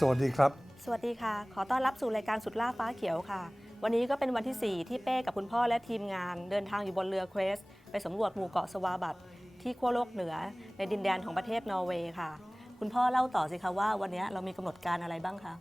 สวัสดีครับ สวัสดีค่ะ ขอต้อนรับสู่รายการสุดล่าฟ้าเขียวค่ะ วันนี้ก็เป็นวันที่ 4 ที่เป้กับคุณพ่อและทีมงาน เดินทางอยู่บนเรือเควส ไปสำรวจหมู่เกาะสวาบัตที่ขั้วโลกเหนือ ในดินแดนของประเทศนอร์เวย์ค่ะ คุณพ่อเล่าต่อสิคะว่าวันนี้เรามีกำหนดการอะไรบ้างคะ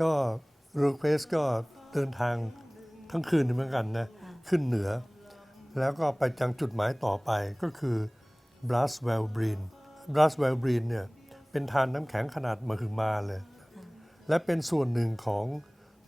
ก็รูเควสก็เดินทางทั้งคืนเหมือนกันนะขึ้นเหนือ แล้วก็ไปจังจุดหมายต่อไปก็คือบลัสเวลบรีนบลัสเวลบรีนเนี่ยเป็นทานน้ำแข็งขนาดมหึมาเลย และเป็นส่วนหนึ่งของ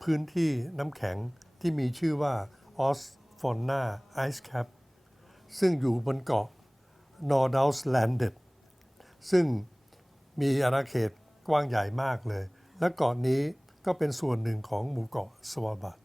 พื้นที่น้ำแข็งที่มีชื่อว่าออสฟอนนาไอซ์แคปซึ่งอยู่บนเกาะนอร์ด u สแลนเดดซึ่งมีอาณาเขตกว้างใหญ่มากเลย และเกาะนี้ก็เป็นส่วนหนึ่งของหมู่เกาะสวาบัต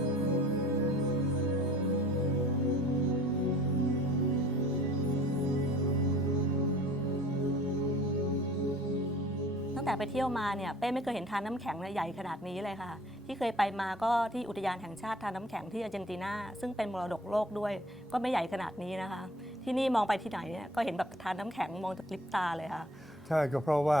ยวมาเนี่ยเป้ไม่เคยเห็นทานน้ำแข็งเนี่ยใหญ่ขนาดนี้เลยค่ะ ที่เคยไปมาก็ที่อุทยานแห่งชาติทานน้ำแข็งที่อาร์เจนตินาซึ่งเป็นมรดกโลกด้วย ก็ไม่ใหญ่ขนาดนี้นะคะ ที่นี่มองไปที่ไหนเนี่ยก็เห็นแบบทานน้ำแข็งมองจากลิปตาเลยค่ะ ใช่ก็เพราะว่า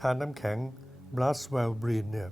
ทานน้ำแข็งบลัสเวลบรีนเนี่ย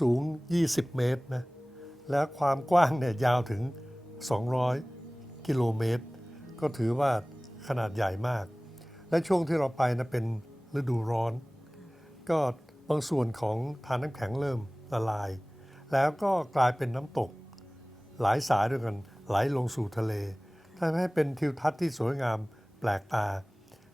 สูง 20 เมตรนะและความกว้างเนี่ยยาวถึง 200 กิโลเมตร ก็ถือว่าขนาดใหญ่มาก และช่วงที่เราไปนะเป็นฤดูร้อน ก็บางส่วนของทานน้ำแข็งเริ่มละลาย แล้วก็กลายเป็นน้ำตก หลายสายด้วยกันไหลลงสู่ทะเลทำให้เป็นทิวทัศน์ที่สวยงามแปลกตา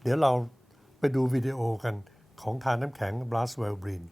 เดี๋ยวเราไปดูวิดีโอกันของทานน้ำแข็งบลัสเวลบริน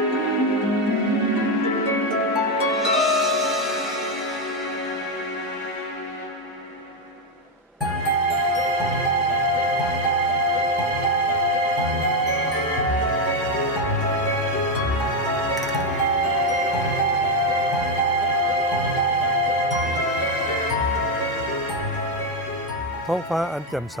องฟ้าอันแจ่มใส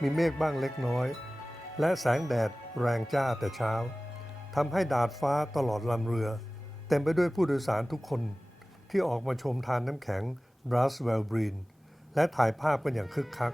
มีเมฆบ้างเล็กน้อย และแสงแดดแรงจ้าแต่เช้าทำให้ดาดฟ้าตลอดลำเรือ เต็มไปด้วยผู้โดยสารทุกคน ที่ออกมาชมทานน้ำแข็งบรัสเวลบรีนและถ่ายภาพกันอย่างคึกคัก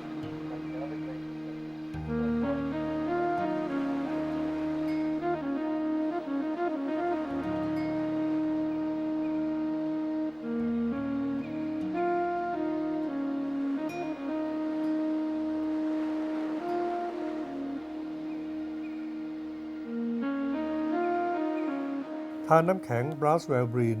ทานน้ำแข็งบรัสเวลบรีน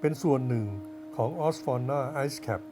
เป็นส่วนหนึ่งของออสฟอนนาไอซ์แคป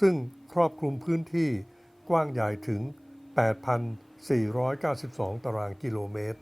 ซึ่งครอบคลุมพื้นที่กว้างใหญ่ถึง 8,492 ตารางกิโลเมตร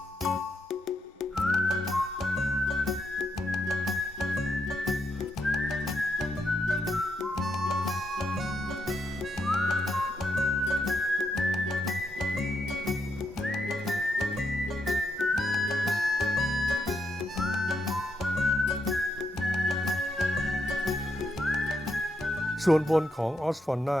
ส่วนบนของออสฟอนนา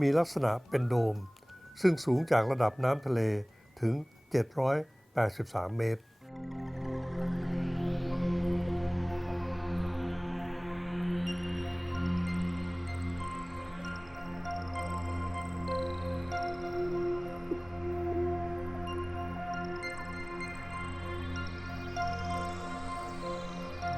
มีลักษณะเป็นโดม ซึ่งสูงจากระดับน้ำทะเลถึง 783 เมตร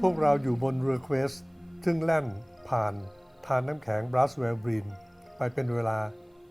พวกเราอยู่บนเรือเควสซึ่งแล่นผ่านทานน้ำแข็งบรัสเวลบรินไปเป็นเวลา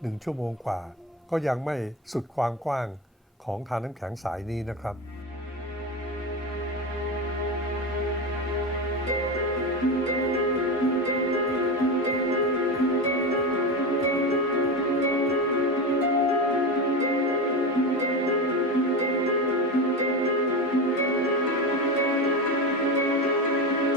หนึ่งชั่วโมงกว่า ก็ยังไม่สุดความกว้างของทานน้ำแข็งสายนี้นะครับ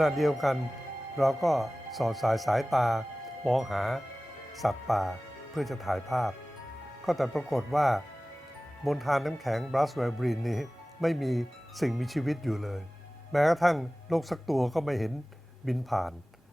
ณะเดียวกัน เราก็สอดสายสายตามองหาสัตว์ป่าเพื่อจะถ่ายภาพ ก็แต่ปรากฏว่า บนทานน้ำแข็งบรัสเวลบรีนนี้ไม่มีสิ่งมีชีวิตอยู่เลย แม้กระทั่งนกสักตัวก็ไม่เห็นบินผ่าน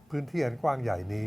พื้นที่อันกว้างใหญ่นี้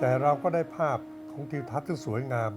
แต่เราก็ได้ภาพของทิวทัศน์ที่สวยงาม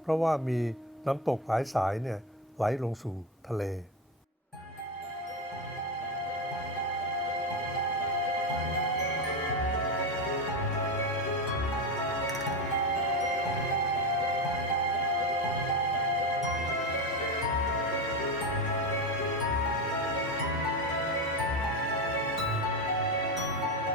เพราะว่ามีน้ำตกหลายสายเนี่ยไหลลงสู่ทะเล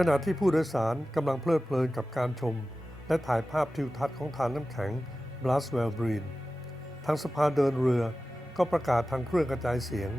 ขณะที่ผู้โดยสารกำลังเพลิดเพลินกับการชม และถ่ายภาพทิวทัศน์ของทานน้ำแข็งบลัสเวลบรีนทางสะพานเดินเรือก็ประกาศทางเครื่องกระจายเสียง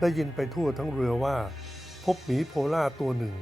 ได้ยินไปทั่วทั้งเรือว่า พบหมีโพล่าตัวหนึ่ง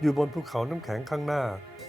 อยู่บนภูเขาน้ำแข็งข้างหน้า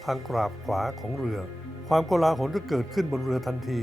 ทางกราบขวาของเรือ ความโกลาหลก็เกิดขึ้นบนเรือทันที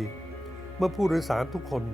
เมื่อผู้โดยสารทุกคน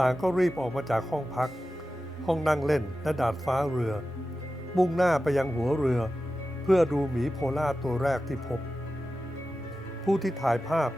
ต่างก็รีบออกมาจากห้องพัก ห้องนั่งเล่นและดาดฟ้าเรือ มุ่งหน้าไปยังหัวเรือ เพื่อดูหมีโพล่าตัวแรกที่พบ ผู้ที่ถ่ายภาพ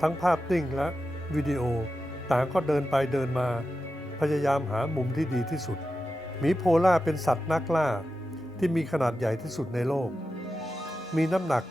ทั้งภาพนิ่งและวิดีโอ ต่างก็เดินไปเดินมา พยายามหามุมที่ดีที่สุด หมีโพล่าเป็นสัตว์นักล่าที่มีขนาดใหญ่ที่สุดในโลก มีน้ำหนัก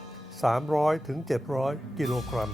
300ถึง700 กิโลกรัม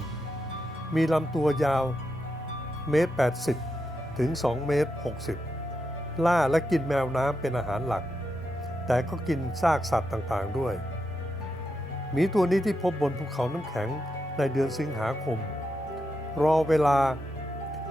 มีลำตัวยาวเมตร80 ถึง 2 เมตร 60 ล่าและกินแมวน้ำเป็นอาหารหลัก แต่ก็กินซากสัตว์ต่างๆด้วย หมีตัวนี้ที่พบบนภูเขาน้ำแข็งในเดือนสิงหาคม รอเวลา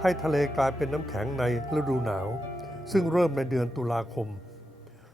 ให้ทะเลกลายเป็นน้ำแข็งในฤดูหนาว ซึ่งเริ่มในเดือนตุลาคม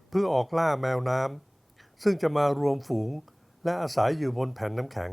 เพื่อออกล่าแมวน้ำซึ่งจะมารวมฝูงและอาศัยอยู่บนแผ่นน้ำแข็ง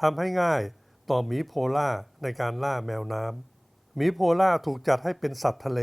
ทำให้ง่ายต่อหมีโพล่าในการล่าแมวน้ำหมีโพล่าถูกจัดให้เป็นสัตว์ทะเล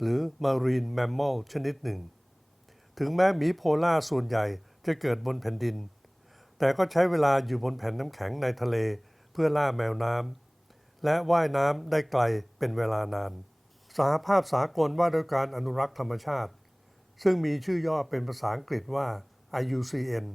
หรือ marine mammal ชนิดหนึ่ง ถึงแม้หมีโพล่าส่วนใหญ่จะเกิดบนแผ่นดิน แต่ก็ใช้เวลาอยู่บนแผ่นน้ำแข็งในทะเลเพื่อล่าแมวน้ำและว่ายน้ำได้ไกลเป็นเวลานาน สหภาพสากลว่าโดยการอนุรักษ์ธรรมชาติ ซึ่งมีชื่อย่อเป็นภาษาอังกฤษว่า IUCN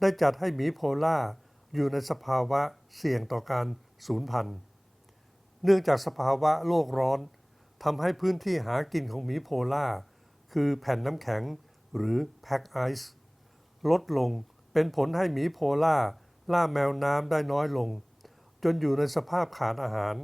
ได้จัดให้หมีโพล่าอยู่ในสภาวะเสี่ยงต่อการสูญพันธุ์ เนื่องจากสภาวะโลกร้อนทำให้พื้นที่หากินของหมีโพล่า คือแผ่นน้ำแข็ง หรือแพ็กไอซ์ลดลงเป็นผลให้หมีโพล่าล่าแมวน้ำได้น้อยลง จนอยู่ในสภาพขาดอาหาร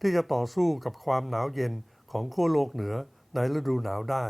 ที่จะต่อสู้กับความหนาวเย็นของขั้วโลกเหนือในฤดูหนาวได้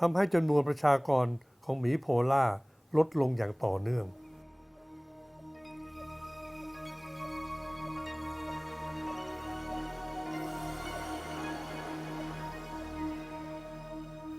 ทำให้จำนวนประชากรของหมีโพล่าลดลงอย่างต่อเนื่อง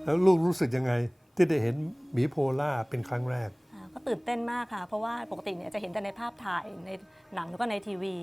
แล้วลูกรู้สึกยังไง ที่ได้เห็นหมีโพล่าเป็นครั้งแรก อ่าก็ตื่นเต้นมากค่ะ เพราะว่าปกติเนี่ยจะเห็นแต่ในภาพถ่ายในหนังแล้วก็ในทีวี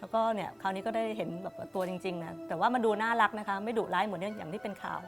แล้วก็เนี่ยคราวนี้ก็ได้เห็นแบบตัวจริงๆนะแต่ว่ามันดูน่ารักนะคะ ไม่ดุร้ายเหมือนอย่างที่เป็นข่าว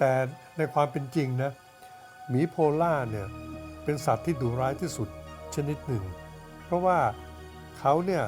แต่ในความเป็นจริงนะหมีโพล่าเนี่ยเป็นสัตว์ที่ดุร้ายที่สุดชนิดหนึ่ง เพราะว่าเขาเนี่ย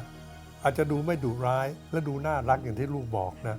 อาจจะดูไม่ดุร้ายและดูน่ารักอย่างที่ลูกบอกนะ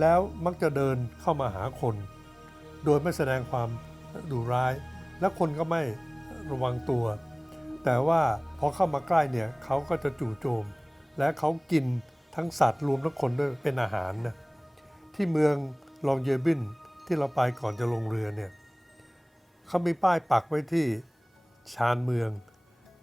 แล้วมักจะเดินเข้ามาหาคน โดยไม่แสดงความ ดุร้าย และคนก็ไม่ระวังตัว แต่ว่าพอเข้ามาใกล้เนี่ยเขาก็จะจู่โจม และเขากินทั้งสัตว์รวมทั้งคนด้วยเป็นอาหารนะที่เมืองลองเยบินที่เราไปก่อนจะลงเรือเนี่ยเขามีป้ายปักไว้ที่ชานเมือง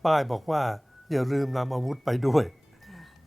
ป้ายบอกว่าอย่าลืมนำอาวุธไปด้วย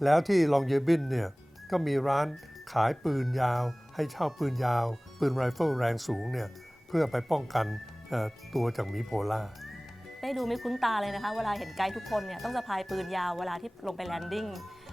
แล้วที่ลองเยบินเนี่ยก็มีร้านขายปืนยาว ให้เช่าปืนยาว ปืนไรเฟิลแรงสูงเนี่ย เพื่อไปป้องกันเอ่อตัวจากหมีโพล่าเป้ดูไม่คุ้นตาเลยนะคะ เวลาเห็นไกด์ทุกคนเนี่ยต้องสะพายปืนยาวเวลาที่ลงไปแลนดิ้ง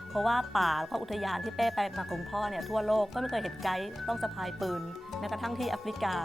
เพราะว่าป่าแล้วก็อุทยานที่เป้ไปมากับคุณพ่อเนี่ยทั่วโลกก็ไม่เคยเห็นไกด์ต้องสะพายปืนแม้กระทั่งที่แอฟริกา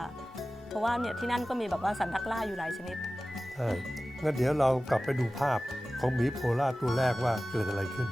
เพราะว่าเนี่ยที่นั่นก็มีแบบว่าสัตว์นักล่าอยู่หลายชนิดใช่งั้นเดี๋ยวเรากลับไปดูภาพของหมีโพล่าตัวแรกว่าเกิดอะไรขึ้น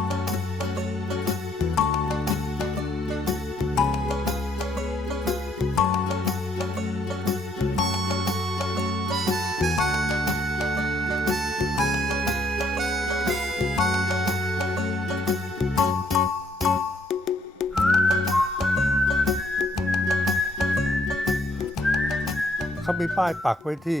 มีป้ายปักไว้ที่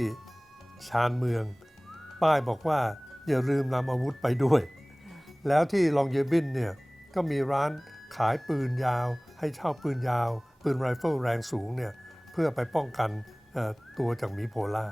ชานเมือง ป้ายบอกว่าอย่าลืมนำอาวุธไปด้วย แล้วที่ลองเยบินเนี่ยก็มีร้านขายปืนยาว ให้เช่าปืนยาว ปืนไรเฟิลแรงสูงเนี่ยเพื่อไปป้องกันตัวจากหมีโพล่า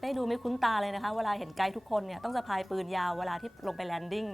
เป้ดูไม่คุ้นตาเลยนะคะ เวลาเห็นไกด์ทุกคนเนี่ยต้องสะพายปืนยาวเวลาที่ลงไปแลนดิ้ง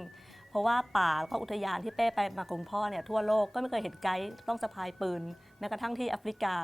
เพราะว่าป่าแล้วก็อุทยานที่เป้ไปมากับคุณพ่อเนี่ยทั่วโลกก็ไม่เคยเห็นไกด์ต้องสะพายปืนแม้กระทั่งที่แอฟริกา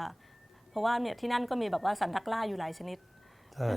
เพราะว่าเนี่ยที่นั่นก็มีแบบว่าสัตว์นักล่าอยู่หลายชนิดใช่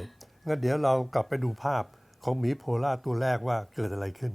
งั้นเดี๋ยวเรากลับไปดูภาพของหมีโพล่าตัวแรกว่าเกิดอะไรขึ้น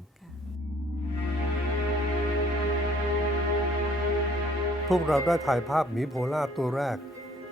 พวกเราได้ถ่ายภาพหมีโพล่าตัวแรก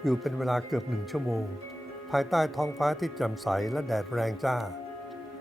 อยู่เป็นเวลาเกือบหนึ่งชั่วโมง ภายใต้ท้องฟ้าที่แจ่มใสและแดดแรงจ้า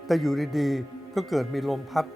แต่อยู่ดีๆก็เกิดมีลมพัด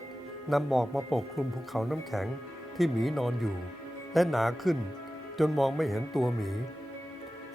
นำหมอกมาปกคลุมภูเขาน้ำแข็งที่หมีนอนอยู่ และหนาขึ้นจนมองไม่เห็นตัวหมี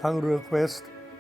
ทางเรือเควส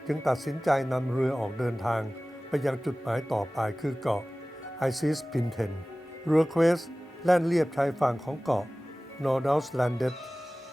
จึงตัดสินใจนำเรือออกเดินทางไปยังจุดหมายต่อไปคือเกาะไอซิสพินเทน เรือเควสแล่นเลียบชายฝั่งของเกาะนอร์ด u สแลนเดต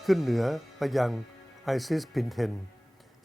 ขึ้นเหนือไปยังไอซิสพินเทน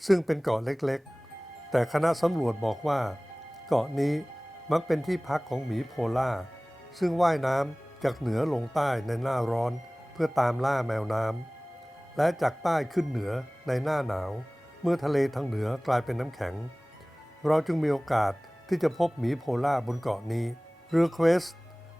ซึ่งเป็นเกาะเล็กๆ แต่คณะสำรวจบอกว่า เกาะนี้มักเป็นที่พักของหมีโพล่า ซึ่งว่ายน้ำจากเหนือลงใต้ในหน้าร้อนเพื่อตามล่าแมวน้ำและจากใต้ขึ้นเหนือในหน้าหนาว เมื่อทะเลทางเหนือกลายเป็นน้ำแข็ง เราจึงมีโอกาสที่จะพบหมีโพล่าบนเกาะนี้ เรือเควส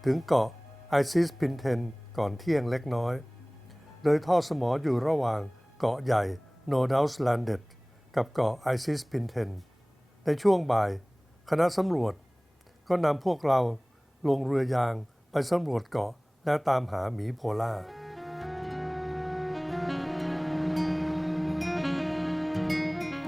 ถึงเกาะไอซิสพินเทนก่อนเที่ยงเล็กน้อย โดยท่อสมออยู่ระหว่างเกาะใหญ่โนด u สแลนเดตกับเกาะไอซิสพินเทน ในช่วงบ่าย คณะสำรวจ ก็นำพวกเราลงเรือยางไปสำรวจเกาะและตามหาหมีโพล่า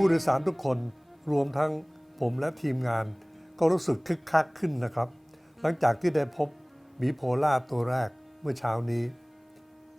ผู้โดยสารทุกคนรวมทั้งผมและทีมงาน ก็รู้สึกคึกคักขึ้นนะครับ หลังจากที่ได้พบหมีโพล่าตัวแรกเมื่อเช้านี้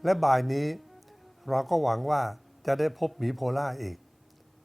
และบ่ายนี้ เราก็หวังว่าจะได้พบหมีโพล่าอีก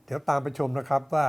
เดี๋ยวตามไปชมนะครับว่า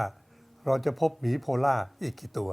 เราจะพบหมีโพล่าอีกกี่ตัว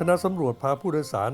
คณะสำรวจพาผู้โดยสาร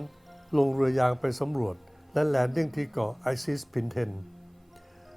ลงเรือยางไปสำรวจ และแลนดิ้งที่เกาะไอซิสพินเทน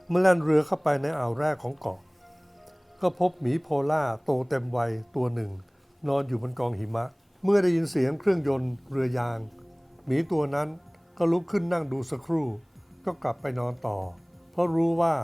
เมื่อแล่นเรือเข้าไปในอ่าวแรกของเกาะ ก็พบหมีโพล่าโตเต็มวัยตัวหนึ่ง นอนอยู่บนกองหิมะ เมื่อได้ยินเสียงเครื่องยนต์เรือยาง หมีตัวนั้นก็ลุกขึ้นนั่งดูสักครู่ ก็กลับไปนอนต่อ เพราะรู้ว่า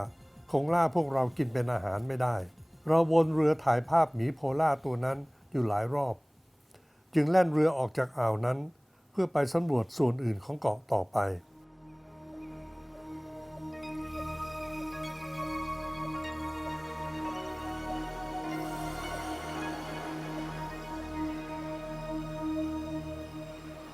คงล่าพวกเรากินเป็นอาหารไม่ได้ เราวนเรือถ่ายภาพหมีโพล่าตัวนั้นอยู่หลายรอบ จึงแล่นเรือออกจากอ่าวนั้น เพื่อไปสำรวจส่วนอื่นของเกาะต่อไป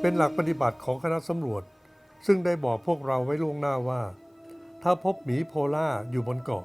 เป็นหลักปฏิบัติของคณะสำรวจ ซึ่งได้บอกพวกเราไว้ล่วงหน้าว่า ถ้าพบหมีโพล่าอยู่บนเกาะ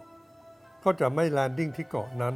ก็จะไม่แลนดิ้งที่เกาะนั้น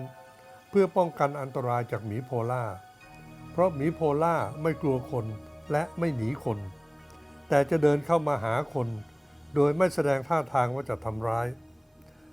เพื่อป้องกันอันตรายจากหมีโพล่า เพราะหมีโพล่าไม่กลัวคนและไม่หนีคน แต่จะเดินเข้ามาหาคน โดยไม่แสดงท่าทางว่าจะทำร้าย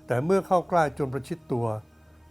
แต่เมื่อเข้าใกล้จนประชิดตัว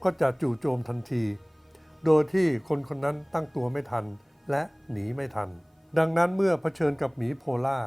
ก็จะจู่โจมทันที โดยที่คนคนนั้นตั้งตัวไม่ทันและหนีไม่ทัน ดังนั้นเมื่อเผชิญกับหมีโพล่า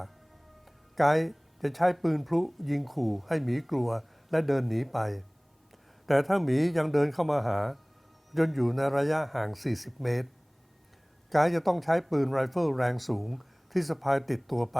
ไกด์จะใช้ปืนพลุยิงขู่ให้หมีกลัวและเดินหนีไป แต่ถ้าหมียังเดินเข้ามาหา จนอยู่ในระยะห่าง 40 เมตร กายจะต้องใช้ปืนไรเฟิลแรงสูงที่สะพายติดตัวไป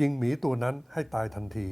ยิงหมีตัวนั้นให้ตายทันที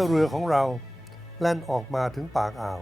มื่อเรือของเราแล่นออกมาถึงปากอ่าว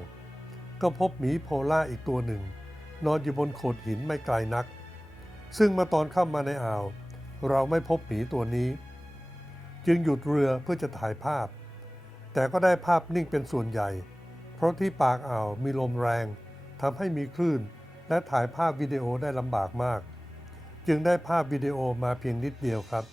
ก็พบหมีโพล่าอีกตัวหนึ่ง นอนอยู่บนโขดหินไม่ไกลนัก ซึ่งมื่อตอนเข้ามาในอ่าว เราไม่พบหมีตัวนี้ จึงหยุดเรือเพื่อจะถ่ายภาพ แต่ก็ได้ภาพนิ่งเป็นส่วนใหญ่ เพราะที่ปากอ่าวมีลมแรงทำให้มีคลื่น และถ่ายภาพวิดีโอได้ลำบากมาก จึงได้ภาพวิดีโอมาเพียงนิดเดียวครับ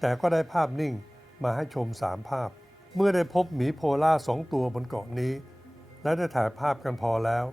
แต่ก็ได้ภาพนิ่งมาให้ชมสามภาพ เมื่อได้พบหมีโพล่าสองตัวบนเกาะนี้ และได้ถ่ายภาพกันพอแล้ว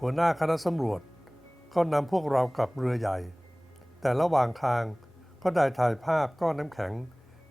หัวหน้าคณะสำรวจก็นำพวกเรากลับเรือใหญ่ แต่ระหว่างทางก็ได้ถ่ายภาพก้อนน้ำแข็ง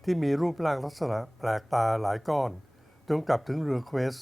ที่มีรูปร่างลักษณะแปลกตาหลายก้อน จนกลับถึงเรือเควส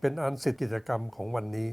เป็นอันเสร็จกิจกรรมของวันนี้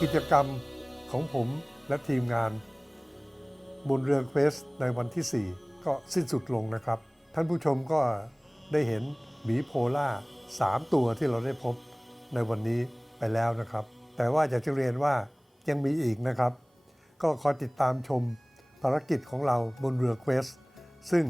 กิจกรรมของผมและทีมงาน บนเรือเควสในวันที่ 4 ก็สิ้นสุดลงนะครับ ท่านผู้ชมก็ได้เห็นหมีโพล่า 3 ตัวที่เราได้พบในวันนี้ไปแล้วนะครับ แต่ว่าอยากจะเรียนว่ายังมีอีกนะครับ ก็คอยติดตามชมภารกิจของเราบนเรือเควส ซึ่ง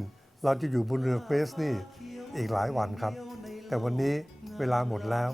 เราจะอยู่บนเรือเควสนี่อีกหลายวันครับ แต่วันนี้เวลาหมดแล้ว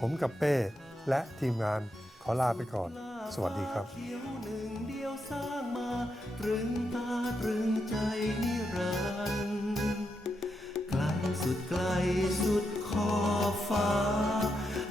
ผมกับเป้และทีมงาน อลาไปก่อน สวัสดีครับหนึ่งเดียวสร้างมาตรึงตาตรึงใจนิรันดร์ไกลสุดไกลสุดขอบฟ้า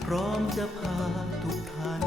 พร้อมจะพาทุกท่าน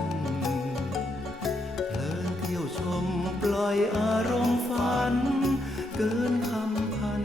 เพลินเที่ยวชมปล่อยอารมณ์ฝัน เกินคำพัน